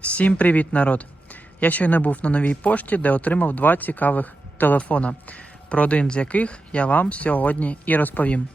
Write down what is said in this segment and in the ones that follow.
Всім привіт, народ! Я щойно був на новій пошті, де отримав два цікавих телефона, про один з яких я вам сьогодні і розповім.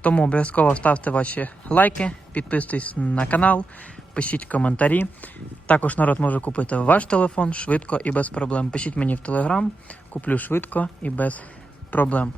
Тому обов'язково ставте ваші лайки, підписуйтесь на канал, пишіть коментарі. Також народ може купити ваш телефон швидко і без проблем. Пишіть мені в телеграм, куплю швидко і без проблем.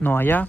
Ну а я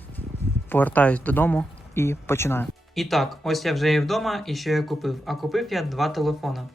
повертаюсь додому і починаю. І так, ось я вже є вдома і що я купив. А купив я два телефона.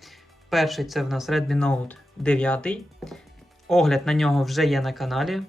Перший це в нас Redmi Note 9. Огляд на нього вже є на каналі.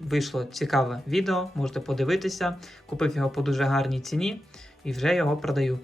Вийшло цікаве відео, можете подивитися. Купив його по дуже гарній ціні і вже його продаю.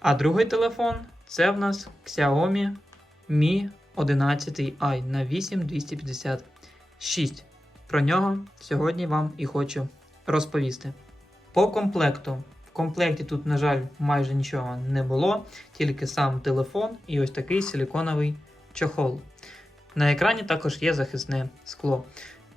А другий телефон це в нас Xiaomi Mi 11i на 8256. Про нього сьогодні вам і хочу розповісти. По комплекту. В комплекті тут, на жаль, майже нічого не було, тільки сам телефон і ось такий силіконовий чохол. На екрані також є захисне скло.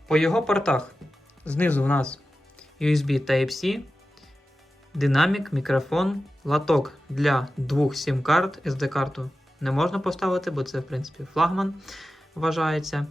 По його портах знизу у нас USB Type-C, динамік, мікрофон, латок для двох сім-карт. SD-карту не можна поставити, бо це, в принципі, флагман вважається.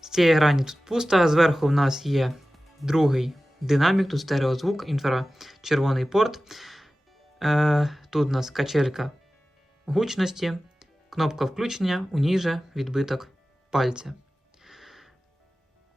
З цієї грані тут пусто. Зверху в нас є другий динамік, тут стереозвук, інфрачервоний порт. Е, тут у нас качелька гучності, кнопка включення, у ній же відбиток пальця.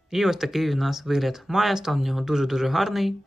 І ось такий у нас вигляд має. Стан у нього дуже-дуже гарний,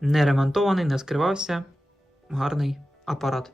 не ремонтований, не скривався. Гарний апарат.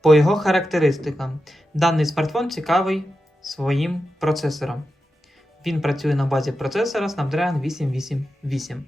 По його характеристикам, даний смартфон цікавий своїм процесором. Він працює на базі процесора Snapdragon 888.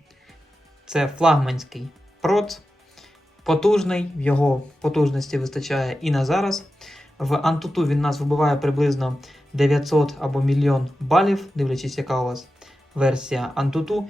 Це флагманський проц, потужний, його потужності вистачає і на зараз. В Antutu він нас вибиває приблизно 900 або мільйон балів, дивлячись, яка у вас версія Antutu.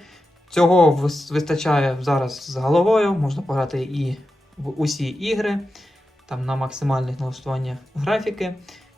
Цього вистачає зараз з головою, можна пограти і в усі ігри, там на максимальних налаштуваннях графіки.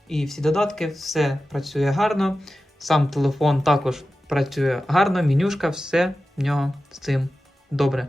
І всі додатки, все працює гарно. Сам телефон також працює гарно, менюшка, все в нього з цим добре.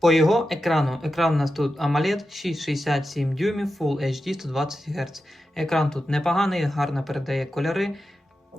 По його екрану. Екран у нас тут AMOLED 667 дюймів, Full HD 120 Гц. Екран тут непоганий, гарно передає кольори.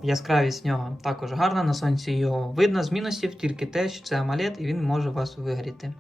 Яскравість нього також гарна. На сонці його видно з мінусів, тільки те, що це AMOLED і він може вас вигріти.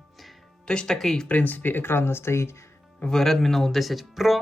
Точно такий, в принципі, екран стоїть в Redmi Note 10 Pro.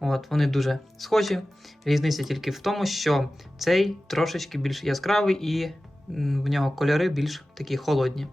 От, вони дуже схожі. Різниця тільки в тому, що цей трошечки більш яскравий і в нього кольори більш такі холодні.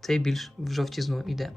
Цей більш в жовтізну йде.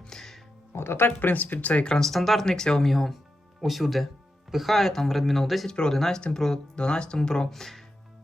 От, а так, в принципі, цей екран стандартний, Xiaomi його усюди пихає, там в Redmi Note 10 Pro, 11 Pro, 12 Pro.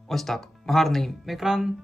Ось так. Гарний екран.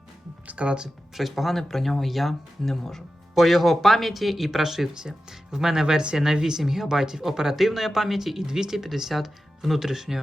Сказати щось погане про нього я не можу. По його пам'яті і прошивці. В мене версія на 8 ГБ оперативної пам'яті і 250 внутрішньої.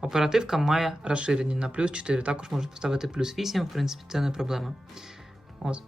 Оперативка має розширення на плюс 4. Також можна поставити плюс 8, в принципі, це не проблема. Ось.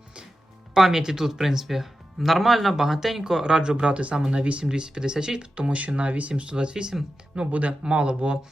Пам'яті тут, в принципі, нормально, багатенько. Раджу брати саме на 8256, тому що на 8128 ну, буде мало, бо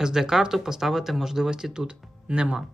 SD-карту поставити можливості тут нема.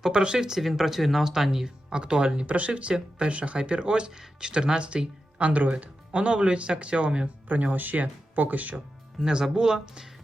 По прошивці він працює на останній актуальній прошивці. Перша HyperOS, 14 Android. Оновлюється Xiaomi, про нього ще поки що не забула.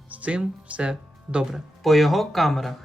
З цим все добре. По його камерах.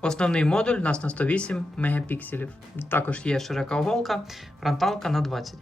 Основний модуль у нас на 108 мегапікселів. Також є широка оголка, фронталка на 20.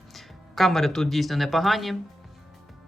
Камери тут дійсно непогані.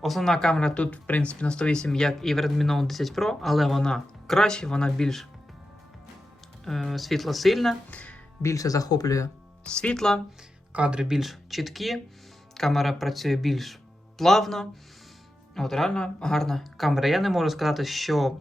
Основна камера тут, в принципі, на 108, як і в Redmi Note 10 Pro, але вона краще, вона більш е, світлосильна, більше захоплює світла, кадри більш чіткі, камера працює більш плавно. От реально гарна камера. Я не можу сказати, що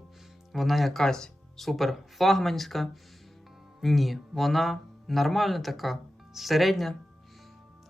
вона якась супер флагманська. Ні, вона нормальна така, середня,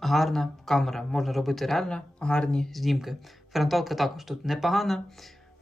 гарна камера. Можна робити реально гарні знімки. Фронталка також тут непогана.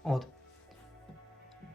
От.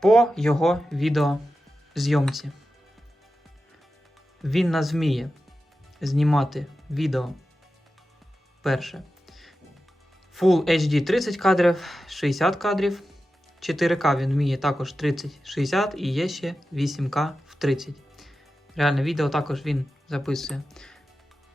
По його відеозйомці. Він нас вміє знімати відео перше. Full HD 30 кадрів, 60 кадрів. 4К він вміє також 30-60 і є ще 8К в 30. Реальне відео також він записує.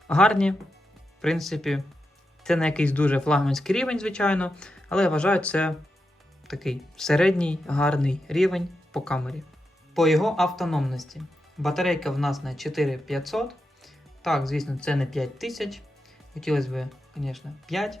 Гарні, в принципі, це не якийсь дуже флагманський рівень, звичайно, але я вважаю, це такий середній гарний рівень по камері. По його автономності. Батарейка в нас на 4500. Так, звісно, це не 5000. Хотілося б, звісно, 5.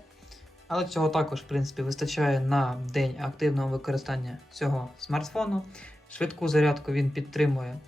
Але цього також, в принципі, вистачає на день активного використання цього смартфону. Швидку зарядку він підтримує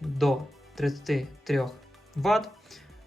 до 33 Вт.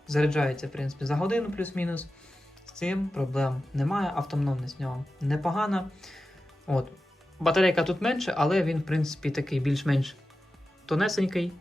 Заряджається, в принципі, за годину плюс-мінус. З цим проблем немає. Автономність в нього непогана. От. Батарейка тут менше, але він, в принципі, такий більш-менш тонесенький.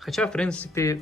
Хоча, в принципі,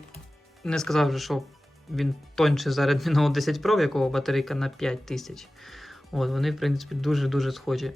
не сказав, що він тоньше за Redmi Note 10 Pro, в якого батарейка на 5000. От, вони, в принципі, дуже-дуже схожі.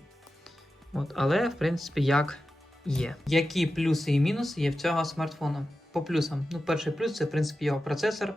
От, але, в принципі, як є. Які плюси і мінуси є в цього смартфону? По плюсам. Ну, перший плюс це, в принципі, його процесор.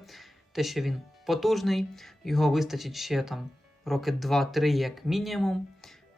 Те, що він потужний, його вистачить ще там роки 2-3 як мінімум.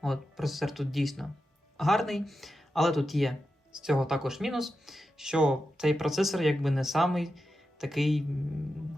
От, процесор тут дійсно гарний, але тут є з цього також мінус, що цей процесор якби не самий такий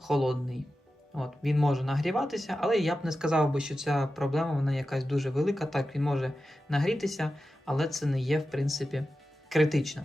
холодний. От, він може нагріватися, але я б не сказав би, що ця проблема вона якась дуже велика. Так, він може нагрітися, але це не є, в принципі, критично.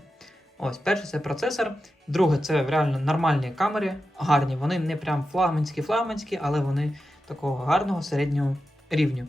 Ось, перше це процесор. Друге, це реально нормальні камери, гарні. Вони не прям флагманські-флагманські, але вони такого гарного середнього рівню.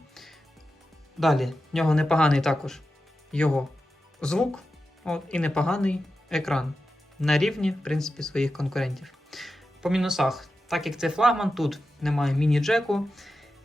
Далі, в нього непоганий також його звук от, і непоганий екран на рівні, в принципі, своїх конкурентів. По мінусах, так як це флагман, тут немає міні-джеку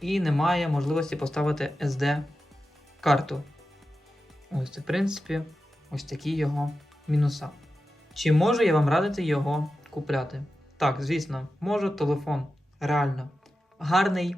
і немає можливості поставити SD-карту. Ось в принципі, ось такі його мінуса. Чи можу я вам радити його купляти? Так, звісно, можу. Телефон реально гарний.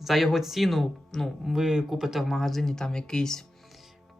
За його ціну, ну, ви купите в магазині там якийсь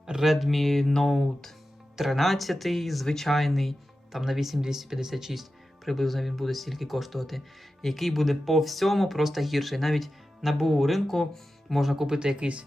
Redmi Note 13, звичайний, там на 8256 приблизно він буде стільки коштувати, який буде по всьому просто гірший. Навіть на БУ ринку можна купити якийсь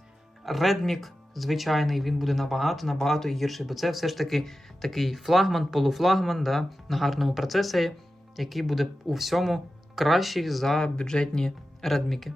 Redmi звичайний, він буде набагато набагато гірший, бо це все ж таки такий флагман, полуфлагман да, на гарному процесорі, який буде у всьому кращий за бюджетні Redmi.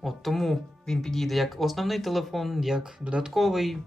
От, тому він підійде як основний телефон, як додатковий.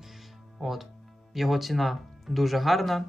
От, його ціна дуже гарна.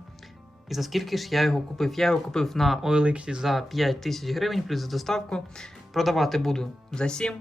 І за скільки ж я його купив? Я його купив на OLX за 5 тисяч гривень плюс за доставку. Продавати буду за 7.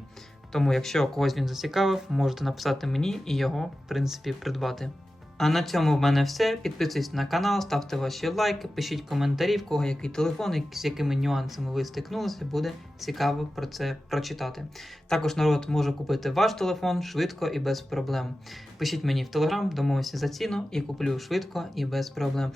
Тому, якщо когось він зацікавив, можете написати мені і його, в принципі, придбати. А на цьому в мене все. Підписуйтесь на канал, ставте ваші лайки, пишіть коментарі, в кого який телефон, з якими нюансами ви стикнулися, буде цікаво про це прочитати. Також народ може купити ваш телефон швидко і без проблем. Пишіть мені в телеграм, домовимося за ціну і куплю швидко і без проблем.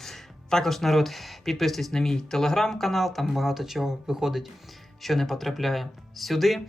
Також народ, підписуйтесь на мій телеграм-канал, там багато чого виходить, що не потрапляє сюди.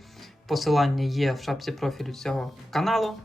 Посилання є в шапці профілю цього каналу.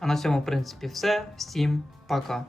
А на цьому, в принципі, все. Всім пока.